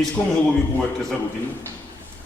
міському голові УРК Зарубіну,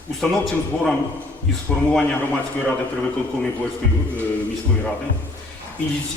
установчим зборам із формування громадської ради при виконкомі Боярської е, міської ради,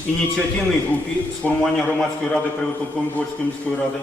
ініціативній групі з формування громадської ради при виконкомі Боярської міської ради,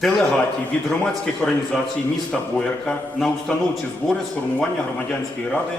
делегатів від громадських організацій міста Боярка на установчі збори з формування громадянської ради,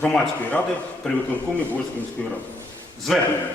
громадської ради при виконкомі Боярської міської ради. Звернення.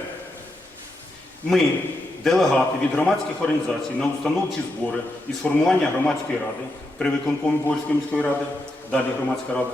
Ми, делегати від громадських організацій на установчі збори із формування громадської ради при виконкомі Борської міської ради, далі громадська рада,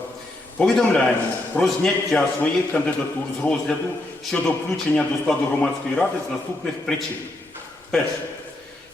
повідомляємо про зняття своїх кандидатур з розгляду щодо включення до складу громадської ради з наступних причин. Перше.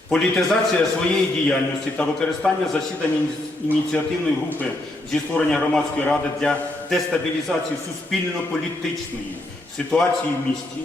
Політизація своєї діяльності та використання засідань ініціативної групи зі створення громадської ради для дестабілізації суспільно-політичної ситуації в місті,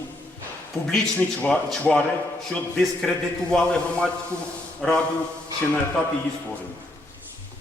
публічні чвари, що дискредитували громадську раду ще на етапі її створення.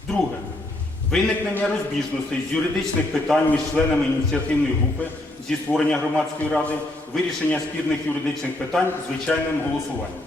Друге. Виникнення розбіжностей з юридичних питань між членами ініціативної групи зі створення громадської ради, вирішення спірних юридичних питань звичайним голосуванням.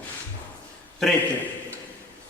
Третє.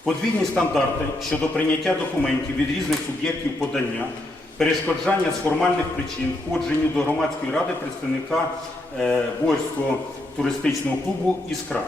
Подвійні стандарти щодо прийняття документів від різних суб'єктів подання, перешкоджання з формальних причин входженню до громадської ради представника е, туристичного клубу «Іскра».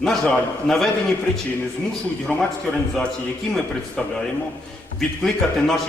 На жаль, наведені причини змушують громадські організації, які ми представляємо, відкликати наші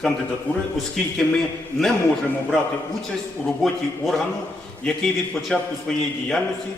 кандидатури, оскільки ми не можемо брати участь у роботі органу, який від початку своєї діяльності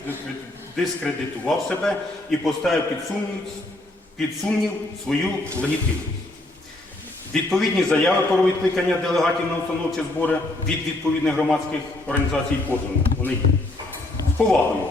дискредитував себе і поставив під сумнів, під сумнів свою легітимність. Відповідні заяви про відкликання делегатів на установчі збори від відповідних громадських організацій подані. Вони. З повагою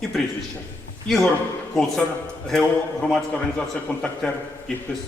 і прізвища. Ігор Коцар, ГО, громадська організація Контактер, підпис.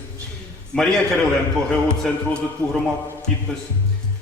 Марія Кириленко, ГО, Центр розвитку громад, підпис.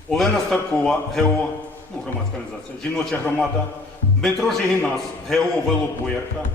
Олена Старкова, ГО, ну, громадська організація, жіноча громада. Дмитро Жигінас, ГО Велобоярка.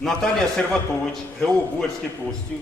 Наталія Серватович, ГО Боярський простір.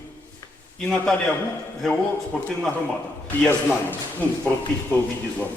І Наталія Гук, ГО Спортивна громада. І я знаю ну, про тих, хто в віді з вами.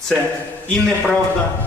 Це і неправда,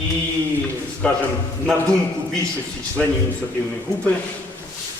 і, скажімо, на думку більшості членів ініціативної групи,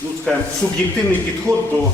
ну, скажімо, суб'єктивний підход до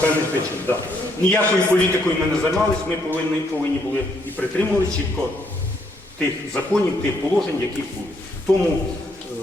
певних причин. Да. Ніякою політикою ми не займалися, ми повинні, повинні були і притримувалися чітко тих законів, тих положень, які були. Тому,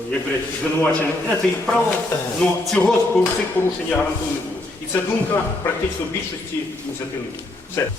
як говорять, звинувачення це їх право, але цього цих порушень я гарантую не було. І це думка практично більшості ініціативних. Все.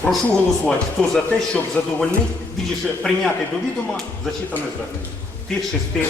Прошу голосувати, хто за те, щоб задовольнити, більше прийняти до відома зачитане звернення тих шести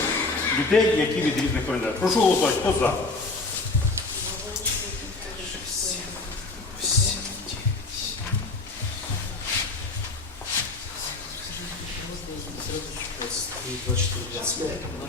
людей, які від різних організацій. Прошу голосувати, хто за.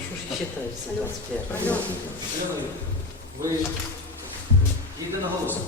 Що ж считається 25? Ви єдиноголосно.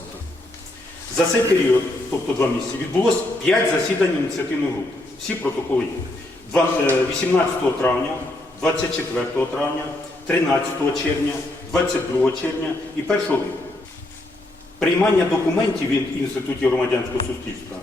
За цей період, тобто два місяці, відбулось 5 засідань ініціативної групи. Всі протоколи є. Два- е, 18 травня, 24 травня, 13 червня, 22 червня і 1 липня. Приймання документів від Інститутів громадянського суспільства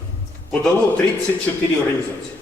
подало 34 організації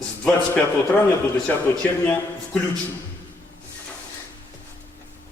з 25 травня до 10 червня включно.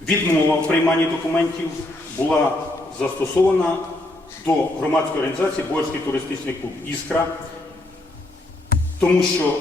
Відмова в прийманні документів була застосована до громадської організації Боярський туристичний клуб Іскра, тому що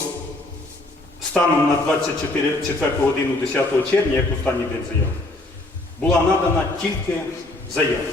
станом на 24 годину 10 червня, як останній день заяви, була надана тільки заява.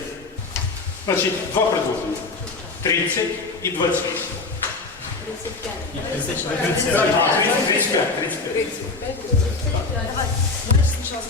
Значить, два предложення. 30 і 28. 35. 35.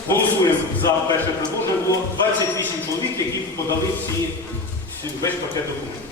Голосуємо за перше предложення. Було 28 чоловік, які подали ці, ці весь пакет документів.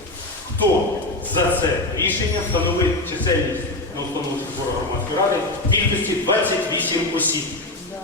Хто за це рішення встановив чисельність на установчу збору громадської ради в кількості 28 осіб?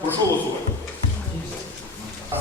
Прошу голосувати. 3,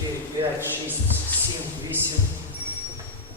4, 5, 6, 7, 8,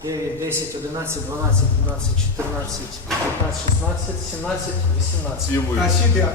9, 10, 11, 12, 13, 14, 15, 16, 17, 18, А себя?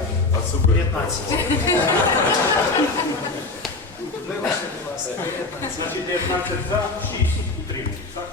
19. Вибачте, будь ласка, 19. Значить, 19 за, 6 утримують. Так?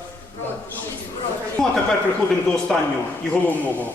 Ну, а тепер приходимо до останнього і головного,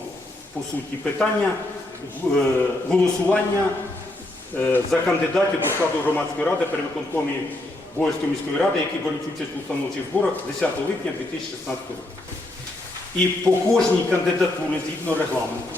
по суті, питання е, голосування е, за кандидатів до складу громадської ради при виконкомі Боярської міської ради, які беруть участь у установчих зборах 10 липня 2016 року. І по кожній кандидатурі, згідно регламенту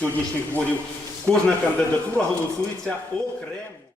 сьогоднішніх зборів, кожна кандидатура голосується окремо.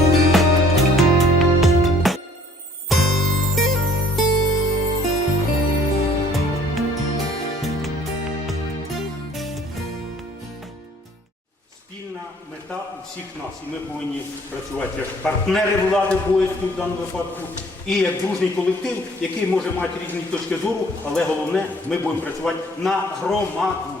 всіх нас. І ми повинні працювати як партнери влади поїздки в даному випадку, і як дружній колектив, який може мати різні точки зору, але головне, ми будемо працювати на громаду.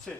Все.